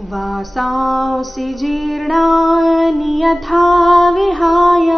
वासांसि जीर्णानि यथा विहाय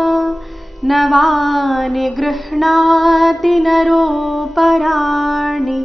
नवानि गृह्णाति नरोपराणि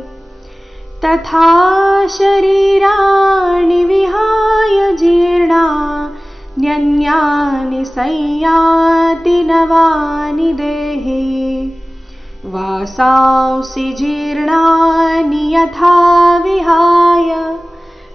तथा शरीराणि विहाय जीर्णा न्यन्यानि संयाति नवानि देहि। वासांसि जीर्णानि यथा विहाय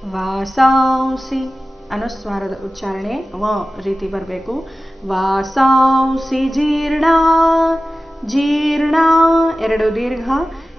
ವಾಸಾಂಸಿ ಅನುಸ್ವಾರದ ಉಚ್ಚಾರಣೆ ವ ರೀತಿ ಬರಬೇಕು ವಾಸಾಂಸಿ ಜೀರ್ಣ ಜೀರ್ಣ ಎರಡು ದೀರ್ಘ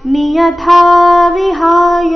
ನಿಯಥಾ ವಿಹಾಯ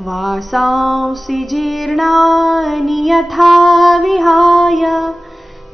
ವಾಸಾಂಸಿ ಜೀರ್ಣ ನಿಯಥಾ ವಿಹಾಯ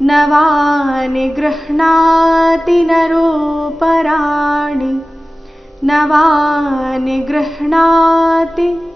ನವಾನಿ ಗೃಹ್ಣಾತಿ ನರೋಪರಾಣಿ ನವಾನಿ ಗೃಹ್ಣಾತಿ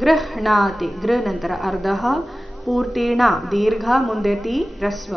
ಗೃಹ್ಣಾತಿ ಗೃಹ ನಂತರ ಅರ್ಧ ಪೂರ್ತಿಣ ದೀರ್ಘ ಮುಂದೆ ತಿ ರಸ್ವ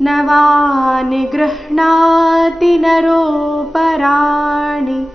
ನವಾನಿ ಗೃಹ್ಣಾತಿ ನರೋಪರಾಣಿ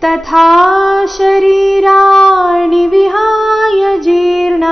ತಥಾ ಶರೀರಾಣಿ ವಿಹಾಯ ಜೀರ್ಣ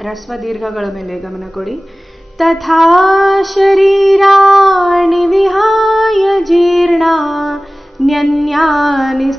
ರಸ್ವ ದೀರ್ಘಗಳ ಮೇಲೆ ಗಮನ ಕೊಡಿ ತಥಾ ಶರೀರಾಣಿ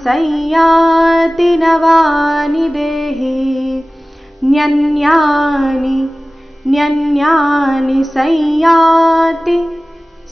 संयाति नवानि देहि न्यन्यानि ನ್ಯನ್ಯಾನಿ ಸಂಯಾತಿ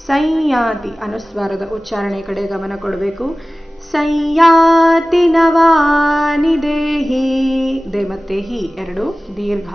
ಸಂಯಾತಿ ಅನುಸ್ವಾರದ ಉಚ್ಚಾರಣೆ ಕಡೆ ಗಮನ ಕೊಡಬೇಕು ಸಂಯಾತಿ ನವಾನಿ ದೇಹಿ ದೇ ಮತ್ತೆ ಹಿ ಎರಡು ದೀರ್ಘ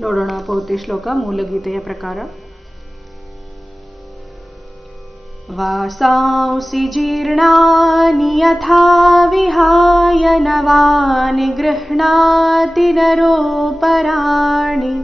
ನೋಡೋಣ ಪೌತಿ ಶ್ಲೋಕ ಮೂಲಗೀತೆಯ ಪ್ರಕಾರ वासांसि जीर्णानि यथा विहाय नवानि गृह्णाति नरोपराणि।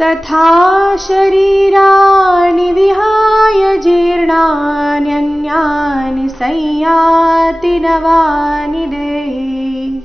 तथा शरीराणि विहाय जीर्णान्यन्यानि संयाति नवानि देहि।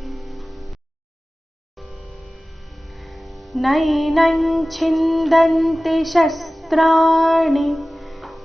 नैनं छिन्दन्ति शस्त्राणि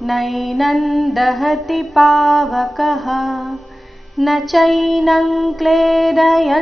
नैनं दहति पावकः न चैनं क्लेदयन्त्यापो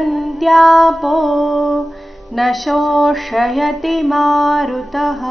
न शोषयति मारुतः।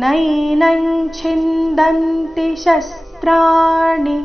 नैनं छिन्दन्ति शस्त्राणि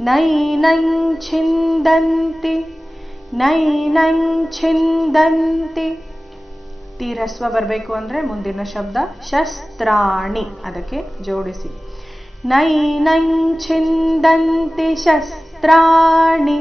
नैनं छिन्दन्ति नैनं छिन्दन्ति ತೀರಸ್ವ ಬರಬೇಕು ಅಂದರೆ ಮುಂದಿನ ಶಬ್ದ ಶಸ್ತ್ರಾಣಿ. ಅದಕ್ಕೆ ಜೋಡಿಸಿ. ನೈನಂ ಛಿಂದಂತಿ ಶಸ್ತ್ರಾಣಿ.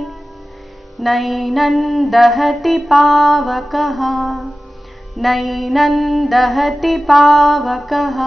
ನೈನಂ ದಹತಿ ಪಾವಕಃ. ನೈನಂ ದಹತಿ ಪಾವಕಃ.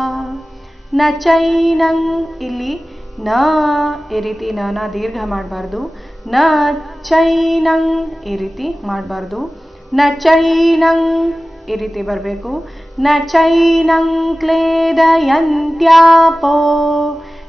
ನ ಚೈನಂ ಇಲ್ಲಿ ನ ಈ ರೀತಿ ನ ದೀರ್ಘ ಮಾಡಬಾರ್ದು. ನ ಚೈನಂ ಈ ರೀತಿ ಮಾಡಬಾರ್ದು. ನ ಚೈನಂ ಈ ರೀತಿ ಬರಬೇಕು. ನ ಚೈನಂ ಕ್ಲೇದಯಂತ್ಯಾಪೋ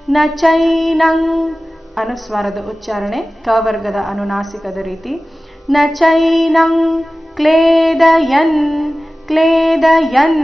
ನ ಚೈನಂ ಅನುಸ್ವಾರದ ಉಚ್ಚಾರಣೆ ಕವರ್ಗದ ವರ್ಗದ ಅನುನಾಸಿಕದ ರೀತಿ. ನ ಚೈನಂ ಕ್ಲೇದಯನ್ ಕ್ಲೇದಯನ್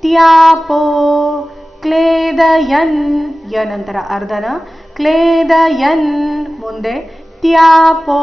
ತ್ಯಾಪೋ ಕ್ಲೇದಯನ್ ಯ ನಂತರ ಅರ್ಧನ. ಕ್ಲೇದಯನ್ ಮುಂದೆ ತ್ಯಾಪೋ.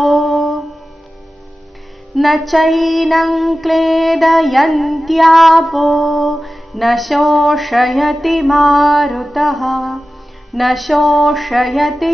न चैनं क्लेदयन्त्यापो न ಶೋಷಯತಿ ಮಾರುತಃ ನ ಶೋಷಯತಿ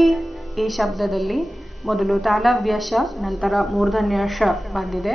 ಈ ಶಬ್ದದಲ್ಲಿ ಮೊದಲು ತಾಲವ್ಯ ಶ ನಂತರ ಮೂರ್ಧನ್ಯ ಶ ಬಂದಿದೆ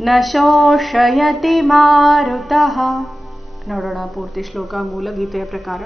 ನ ಶೋಷಯತಿ ಮಾರುತಃ ನೋಡೋಣ ಪೂರ್ತಿ ಶ್ಲೋಕ ಮೂಲ ಗೀತೆಯ ಪ್ರಕಾರ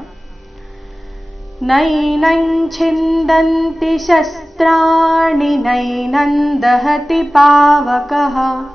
नैनं छिन्दन्ति शस्त्राणि नैनं दहति पावकः।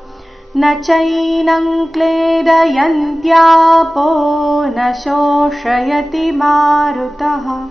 न चैनं क्लेदयन्त्यापो न शोषयति मारुतः।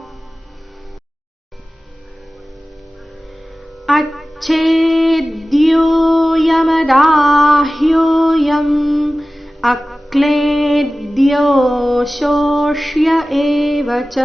अच्छेद्योऽयमदाह्योऽयम् अक्लेद्यो शोष्य एव च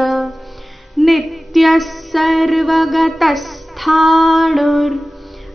नित्यः सर्वगतस्थाणुर्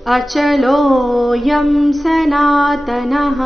अचलोऽयं सनातनः।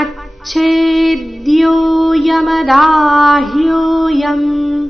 अच्छेद्योऽयमदाह्योऽयम्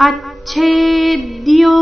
अच्छेद्यो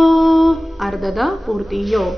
अर्धद पूर्तियो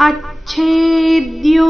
अच्छेद्यो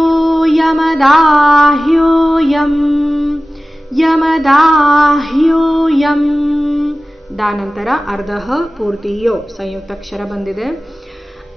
यमदाह्योऽयं ಯಮದಾಹ್ಯೋಯಂ ದ ನಂತರ ಅರ್ಧಃ ಪೂರ್ತಿ ಯೋ ಸಂಯುಕ್ತಾಕ್ಷರ ಬಂದಿದೆ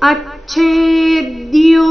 अच्छेद्यो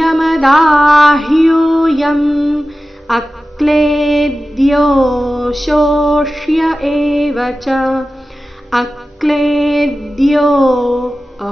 यमदाह्योऽयम् अक्लेद्यो शोष्य एव च अक्लेद्यो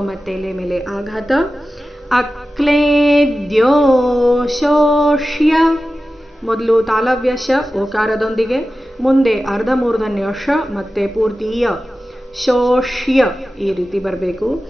ಮತ್ತೆ ಎಲೆ ಮೇಲೆ ಆಘಾತ ಅಕ್ಲೇದ್ಯೋ ಶೋಷ್ಯ ಮೊದಲು ತಾಲವ್ಯ ಶ, ಓಕಾರದೊಂದಿಗೆ, ಮುಂದೆ ಅರ್ಧ ಮೂರ್ಧನ್ಯ ಶ, ಮತ್ತೆ ಪೂರ್ತಿಯ ಶೋಷ್ಯ ಈ ರೀತಿ ಬರಬೇಕು.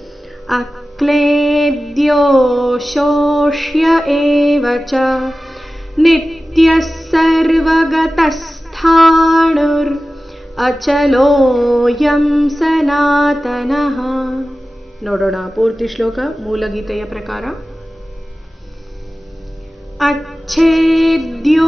ಅಕ್ಲೇದ್ಯೋ ಶೋಷ್ಯ ಏವಚ ನಿತ್ಯ ಸರ್ವಗತಸ್ಥಾಣುರ್. ಅಚಲೋಯಂ ಸನಾತನಃ. ನೋಡೋಣ ಪೂರ್ತಿ ಶ್ಲೋಕ, ಮೂಲಗೀತೆಯ ಪ್ರಕಾರ. अच्छेद्यो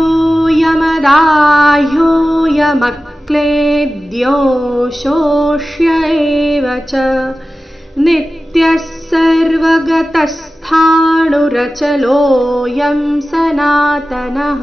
यमदाह्योऽयमक्लेद्यो शोष्य एव च। नित्यः सर्वगतस्थाणुरचलोऽयं सनातनः